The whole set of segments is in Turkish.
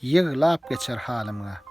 yığlap geçer halymga.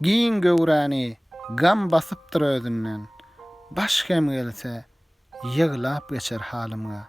Giň göwräni gam basypdyr özünden. Başkem gelse yığlap geçer halymga.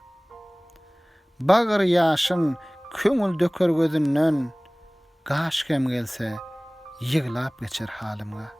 Bagyr ýaşyn köňül döker gözünden gaşkem gelse yığlap geçer halymga.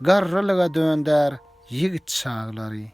Garrylyga dönder yigit çağlary.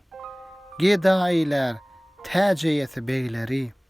Gedaýlar täjeyesi beýleri.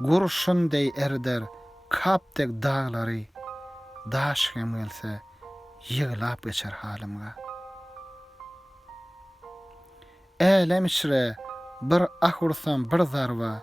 Gurşun dey erder kaptek dağlary. Daşkem gelse yığlap geçer halymga. Elem içre bir ahursan bir zarwa.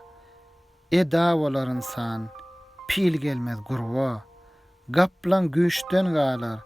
Edawalaryň san pil gelmez gurwa. Gaplan güýçden galar.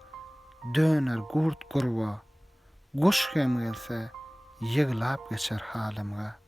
Döner gurt gurwa. Guş hem gelse yığlap geçer halymga.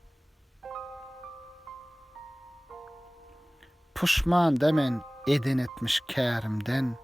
Puşman demen eden etmiş kârimden.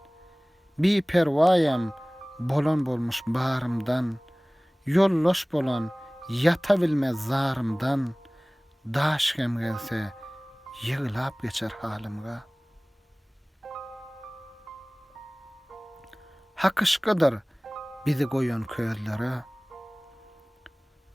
Bi perwayam bolan bolmuş barımdan. Yolloş bolan yata bilmez zarımdan. Daş hem gelse yığlap geçer halymga. Hakışkadır bizi goýan közlere.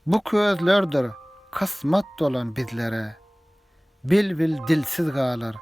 Bu közlerdir kısmat dolan bizlere. Bil bil dilsiz galar,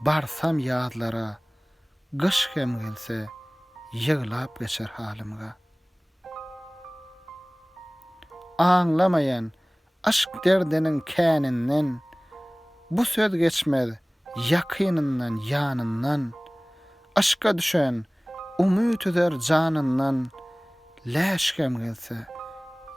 barsam ýadlara. Gış hem gelse yığlap geçer halymga. Anlamayan aşk derdinin kääninden bu söz geçmez yakynyndan ýanyndan aşka düşen umut eder janyndan läşkem gelse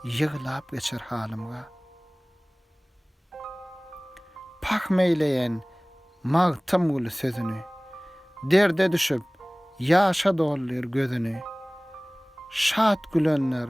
yığlap geçer halymga pak meyleyen magtam gulu sözünü derde düşüp yaşa dollir gözünü. Şat gülenler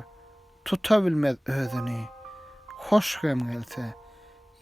tutabilmez özünü. Hoş gelse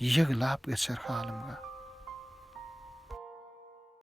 yığlap geçer halymga